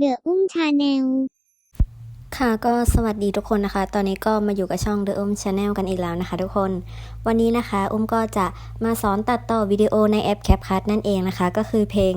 เดอะอุ้มชาแนลค่ะก็สวัสดีทุกคนนะคะ ตอนนี้ก็มาอยู่กับช่อง The Um Channel กันอีกแล้วนะคะทุกคน วันนี้นะคะ อุ้มก็จะมาสอนตัดต่อวิดีโอในแอป CapCut นั่นเองนะคะ ก็คือเพลง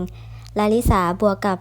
ลาลิสาบวกกับ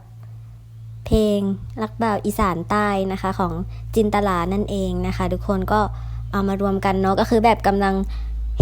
เพลงรักบ่าวอีสานใต้นะคะของจินตลานั่นเองนะคะ ทุกคนก็เอามารวมกันเนาะก็คือแบบกำลัง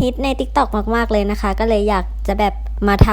ฮิตใน TikTok มากๆเลยนะคะ ก็เลยอยากจะแบบมาท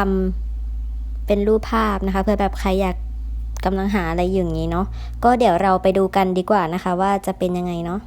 ำเป็นรูปภาพนะคะเพื่อแบบใครอยาก กำลังหาอะไรอย่างนี้เนาะก็เดี๋ยวเราไปดูกันดีกว่านะคะ ว่าจะเป็นยังไงเนาะ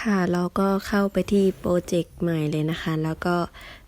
ค่ะเราก็เข้าไปที่โปรเจกต์ใหม่เลยนะคะ แล้วก็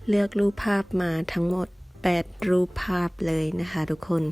เลือกรูปภาพมาทั้งหมด 8 รูปภาพเลยนะคะทุกคน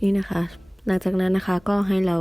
นี่นะคะ หลังจากนั้นนะคะก็ให้เรา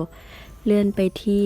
เลื่อนไปที่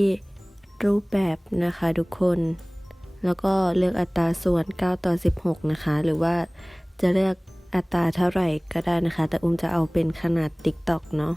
รูปแบบนะคะทุกคน แล้วก็เลือกอัตราส่วน 9 ต่อ 16 นะคะ หรือว่าจะเลือก อัตราเท่าไหร่ก็ได้นะคะ แต่อุ้มจะเอาเป็นขนาด TikTok เนาะ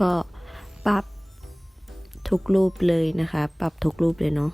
ก็ปรับทุกรูปเลยนะคะ ปรับทุกรูปเลยเนาะ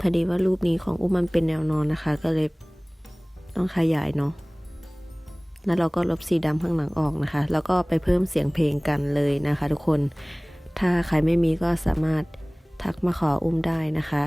พอดีว่ารูปนี้ของอุ้มมันเป็นแนวนอนนะคะ ก็เลยต้องขยายเนาะแล้วเราก็ลบสีดำข้างหลังออกนะคะ แล้วก็ไปเพิ่มเสียงเพลงกันเลยนะคะ ทุกคนถ้าใครไม่มีก็สามารถทักมาขออุ้มได้นะคะ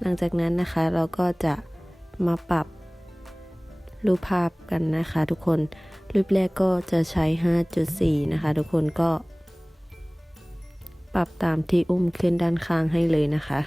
หลังจากนั้นนะคะเราก็จะ มาปรับรูปภาพกันนะคะ ทุกคน รูปแรกก็จะใช้ 5.4 นะคะ ทุกคนก็ ปรับตามที่อุ้มขึ้นด้านข้างให้เลยนะคะ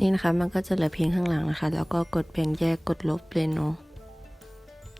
นี่นะคะมันก็จะเหลือเพียงข้างหลังนะคะ แล้วก็กดเป็นแยกกดลบเลยเนาะ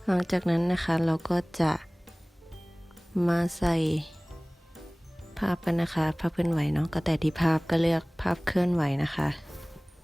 หลังจากนั้นนะคะเราก็จะมาใส่ ภาพกันนะคะ ภาพเคลื่อนไหวเนาะก็แต่ที่ภาพก็เลือกภาพเคลื่อนไหวนะคะ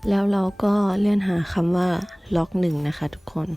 แล้วเราก็เลื่อนหาคำว่าล็อกหนึ่งนะคะทุกคน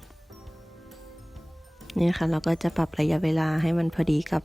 นี่นะคะเราก็จะปรับระยะเวลาให้มันพอดีกับ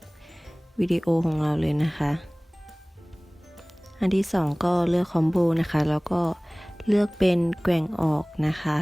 วิดีโอของเราเลยนะคะ อันที่สองก็เลือกคอมโบนะคะ แล้วก็เลือกเป็นแกว่งออกนะคะ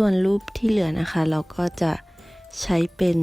ส่วนรูปที่เหลือนะคะ เราก็จะใช้เป็น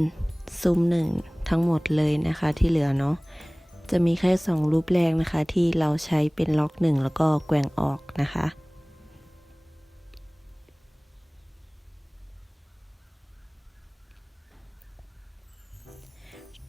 ซูมหนึ่งทั้งหมดเลยนะคะที่เหลือเนาะจะมีแค่สองรูปแรกนะคะ ที่เราใช้เป็นล็อกหนึ่งแล้วก็แกว่งออกนะคะ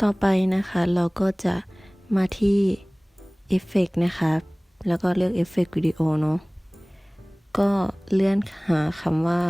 ต่อไปนะคะเราก็จะมาที่เอฟเฟกนะคะ แล้วก็เลือกเอฟเฟกวิดีโอเนาะก็เลื่อนหาคำว่า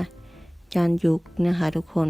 จานยุคนะคะทุกคน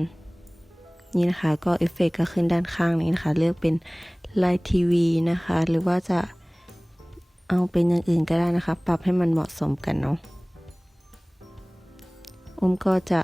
นี่นะคะก็เอฟเฟกก็ขึ้นด้านข้างนี้นะคะ เลือกเป็นไลท์ทีวีนะคะ หรือว่าจะเอาเป็นอย่างอื่นก็ได้นะคะ ปรับให้มันเหมาะสมกันเนาะอมก็จะ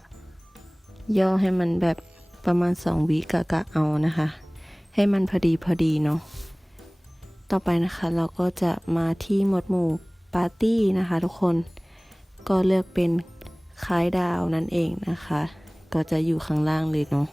ย่อให้มันแบบประมาณ 2วิกะกะเอานะคะ ให้มันพอดีพอดีเนาะต่อไปนะคะเราก็จะมาที่หมวดหมู่ปาร์ตี้นะคะ ทุกคนก็เลือกเป็น คล้ายดาวนั่นเองนะคะ ก็จะอยู่ข้างล่างเลยเนาะ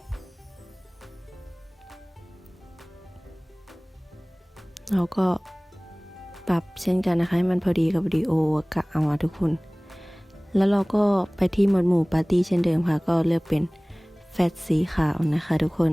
เราก็ปรับเช่นกันนะคะ ให้มันพอดีกับวิดีโอกะเอามาทุกคน แล้วเราก็ไปที่หมวดหมู่ปาร์ตี้เช่นเดิมค่ะ ก็เลือกเป็นแฟตสีขาวนะคะทุกคน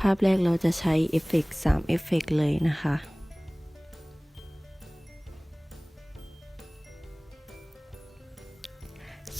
ภาพแรกเราจะใช้เอฟเฟกต์3เอฟเฟกต์เลยนะคะ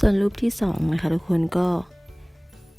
ส่วนรูปที่2นะคะทุกคนก็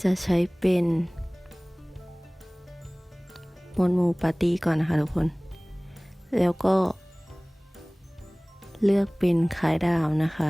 จะใช้เป็นมวลมูปาร์ตี้ก่อนนะคะทุกคน แล้วก็ เลือกเป็นคล้ายดาวนะคะ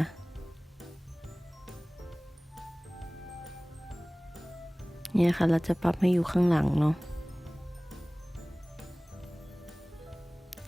นี่นะคะเราจะปรับให้อยู่ข้างหลังเนาะ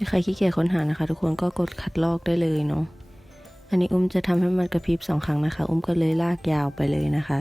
ใครขี้เกียจค้นหานะคะ ทุกคนก็กดคัดลอกได้เลยเนาะ อันนี้อุ้มจะทำให้มันกระพริบสองครั้งนะคะ อุ้มก็เลยลากยาวไปเลยนะคะ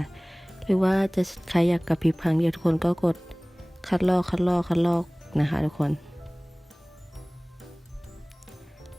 หรือว่าจะใครอยากกระพริบครั้งเดียวทุกคนก็กดคัดลอกคัดลอกคัดลอกนะคะ ทุกคน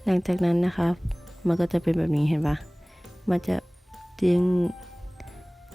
หลังจากนั้นนะคะ มันก็จะเป็นแบบนี้เห็นปะมันจะดึง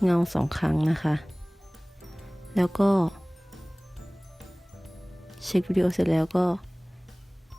เงาสองครั้งนะคะ แล้วก็เช็ควิดีโอเสร็จแล้วก็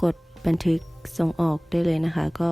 กดบันทึกส่งออกได้เลยนะคะ ก็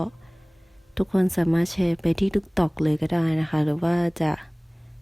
ทุกคนสามารถแชร์ไปที่ TikTok เลยก็ได้นะคะ หรือว่าจะ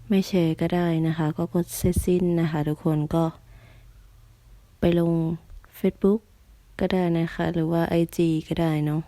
ไม่แชร์ก็ได้นะคะ ก็กดเซตสิ้นนะคะ ทุกคนก็ไปลง Facebook ก็ได้นะคะ หรือว่า IG ก็ได้เนาะ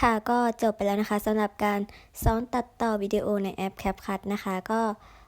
ค่ะก็จบไปแล้วนะคะสำหรับการซ้อนตัดต่อวิดีโอในแอป CapCut นะคะ ก็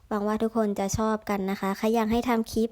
หวังว่าทุกคนจะชอบกันนะคะใครอยากให้ทำคลิป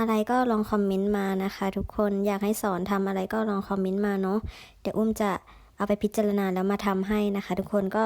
อะไรก็ลองคอมเมนต์มานะคะ ทุกคนอยากให้สอนทำอะไรก็ลองคอมเมนต์มาเนาะเดี๋ยวอุ้มจะเอาไปพิจารณาแล้วมาทำให้นะคะ ทุกคนก็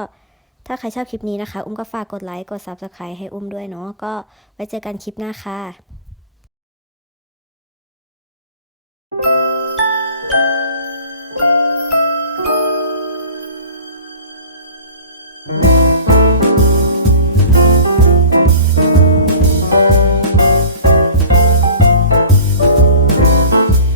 ถ้าใครชอบคลิปนี้นะคะ อุ้มก็ฝากกดไลค์ กด Subscribe ให้อุ้มด้วยเนาะ ก็ไว้เจอกันคลิปหน้าค่ะ